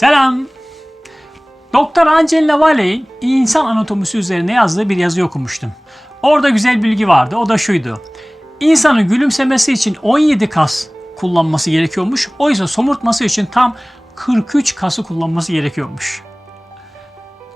Selam. Doktor Angelina Valley'in insan anatomisi üzerine yazdığı bir yazı okumuştum. Orada güzel bilgi vardı. O da şuydu. İnsanın gülümsemesi için 17 kas kullanması gerekiyormuş. Oysa somurtması için tam 43 kası kullanması gerekiyormuş.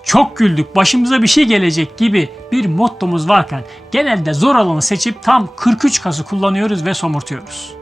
Çok güldük, başımıza bir şey gelecek gibi bir mottomuz varken genelde zor olanı seçip tam 43 kası kullanıyoruz ve somurtuyoruz.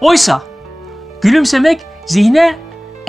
Oysa Gülümsemek zihne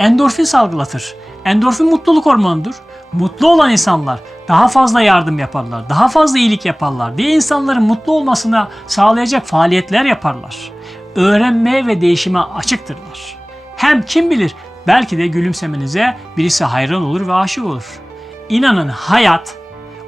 endorfin salgılatır. Endorfin mutluluk hormonudur. Mutlu olan insanlar daha fazla yardım yaparlar, daha fazla iyilik yaparlar diye insanların mutlu olmasına sağlayacak faaliyetler yaparlar. Öğrenmeye ve değişime açıktırlar. Hem kim bilir belki de gülümsemenize birisi hayran olur ve aşık olur. İnanın hayat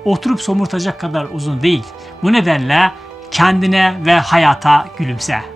oturup somurtacak kadar uzun değil. Bu nedenle kendine ve hayata gülümse.